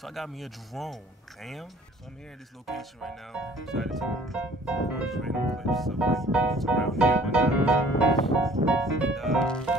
So I got me a drone, fam. So I'm here at this location right now. Decided to record just random clips of like what's around here and whatnot. And uh.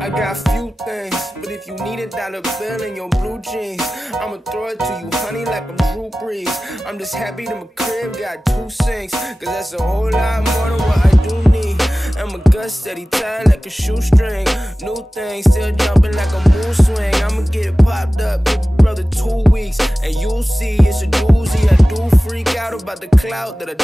I got few things, but if you need a dollar bill in your blue jeans, I'ma throw it to you, honey, like I'm Drew Brees. I'm just happy that my crib got two sinks, cause that's a whole lot more than what I do need. And my gut steady tied like a shoestring. New thing, still jumping like a moon swing. I'ma get it popped up, give a brother two weeks, and you'll see it's a doozy. I do freak out about the clout that I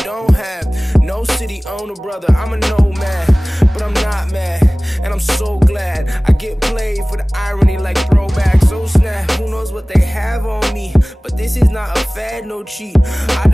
don't have. No city owner, brother, I'm a nomad, but I'm not mad, and I'm so glad I get played for the irony like throwback. So snap, who knows what they have on me? But this is not a fad, no cheat. I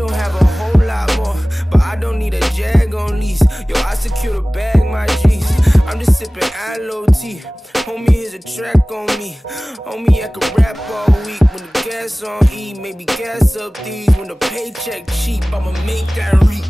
secure the bag, my G's. I'm just sipping aloe tea. Homie, here's a track on me. Homie, I can rap all week when the gas on E. Maybe gas up these when the paycheck cheap. I'ma make that reap.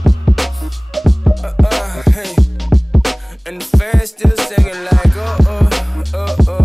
Uh uh, hey. And the fans still singing like, oh oh, oh oh,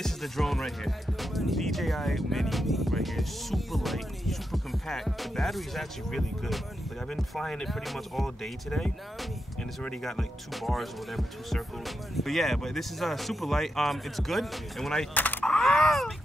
This is the drone right here. DJI Mini right here. Super light, super compact. The battery is actually really good. Like I've been flying it pretty much all day today, and it's already got like two bars or whatever, two circles. But yeah, but this is uh, super light. Um, it's good. And when I ah!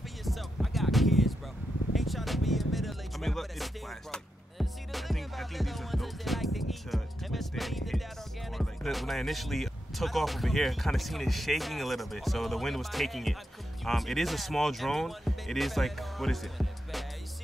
I mean, look, it's plastic. I think I think these are built to, to withstand hits. Or like when I initially took off over here, kind of seen it shaking a little bit, so the wind was taking it. Um, it is a small drone. It is like what is it?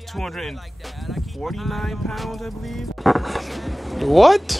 249 pounds, I believe. What?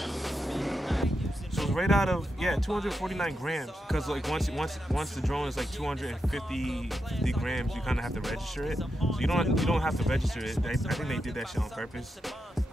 So it's right out of yeah, 249 grams. Because like once once once the drone is like 250 50 grams, you kind of have to register it. So you don't you don't have to register it. They, I think they did that shit on purpose.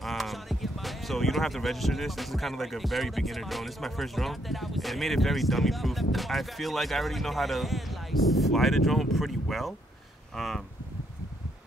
Um, so you don't have to register this. This is kind of like a very beginner drone. This is my first drone, and it made it very dummy proof. I feel like I already know how to fly the drone pretty well. Um,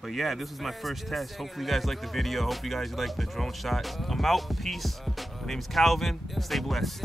but yeah, this was my first test. Hopefully you guys like the video. Hope you guys like the drone shot. I'm out. Peace. My name is Calvin. Stay blessed.